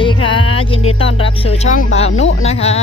ดีค่ะ ยินดีต้อนรับสู่ช่องบ่าวนุนะคะ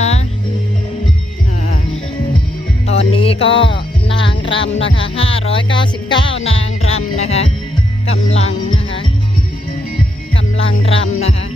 อะตอนนี้ก็นางรำนะคะ 599 นางรำนะคะกำลังนะคะกำลังรำนะคะ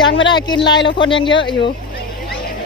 ยังไม่ได้กินอะไรเราคนยังเยอะอยู่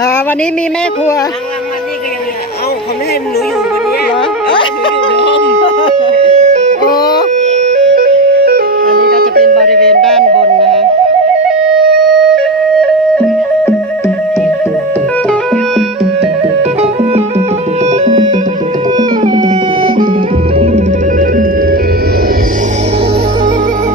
อ่าวันนี้มีแม่ครัว ลังลันนี่ก็ยังเอาเขาไม่ให้หนูอยู่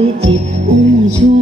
ยจิตอุ้มชู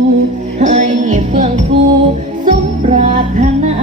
ให้เฟื่องฟูสมปรารถนา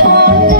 พอใจ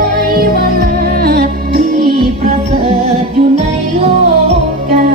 วาเะมีประเสริฐอยู่ในโลกกา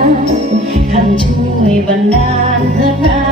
ท่นช่วยบันดาลเถิดนา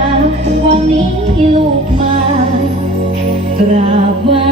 วันนี้ลูกมากราบว่า